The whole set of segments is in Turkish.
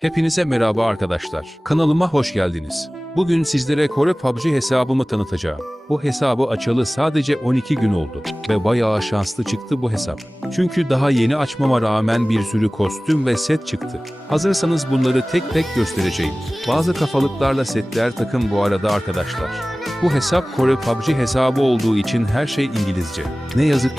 Hepinize merhaba arkadaşlar. Kanalıma hoş geldiniz. Bugün sizlere Kore PUBG hesabımı tanıtacağım. Bu hesabı açalı sadece 12 gün oldu ve bayağı şanslı çıktı bu hesap. Çünkü daha yeni açmama rağmen bir sürü kostüm ve set çıktı. Hazırsanız bunları tek tek göstereceğim. Bazı kafalıklarla setler takım bu arada arkadaşlar. Bu hesap Kore PUBG hesabı olduğu için her şey İngilizce. Ne yazık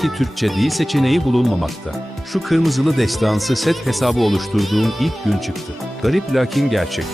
ki Türkçe değil seçeneği bulunmamakta. Şu kırmızılı destansı set hesabı oluşturduğum ilk gün çıktı. Garip lakin gerçek.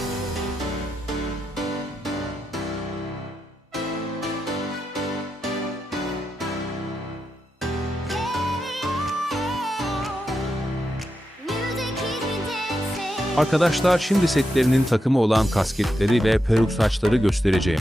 Arkadaşlar şimdi setlerinin takımı olan kasketleri ve peruk saçları göstereceğim.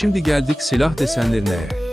Şimdi geldik silah desenlerine.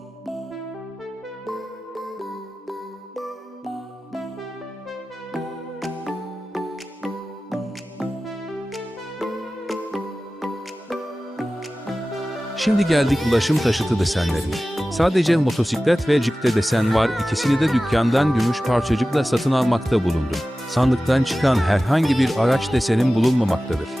Şimdi geldik ulaşım taşıtı desenlerine. Sadece motosiklet ve cipte desen var ikisini de dükkandan gümüş parçacıkla satın almakta bulundum. Sandıktan çıkan herhangi bir araç desenim bulunmamaktadır.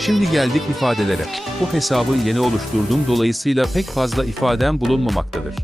Şimdi geldik ifadelere. Bu hesabı yeni oluşturduğum dolayısıyla pek fazla ifadem bulunmamaktadır.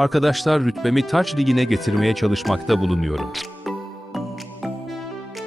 Arkadaşlar rütbemi taç ligine getirmeye çalışmakta bulunuyorum.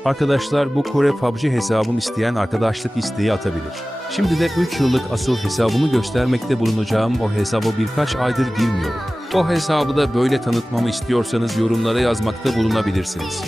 Arkadaşlar bu Kore PUBG hesabım isteyen arkadaşlık isteği atabilir. Şimdi de 3 yıllık asıl hesabımı göstermekte bulunacağım o hesaba birkaç aydır girmiyorum. O hesabı da böyle tanıtmamı istiyorsanız yorumlara yazmakta bulunabilirsiniz.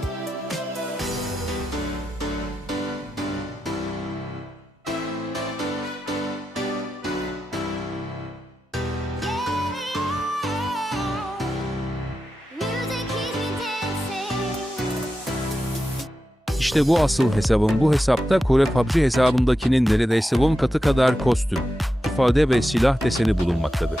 İşte bu asıl hesabım. Bu hesapta Kore PUBG hesabımdakinin neredeyse 10 katı kadar kostüm, ifade ve silah deseni bulunmaktadır.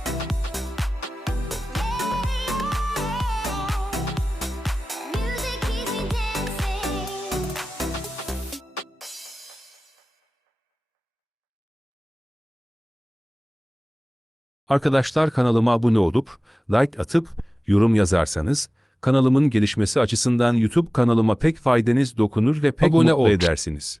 Arkadaşlar kanalıma abone olup, like atıp, yorum yazarsanız, kanalımın gelişmesi açısından YouTube kanalıma pek faydanız dokunur ve pek Abone mutlu ol. edersiniz.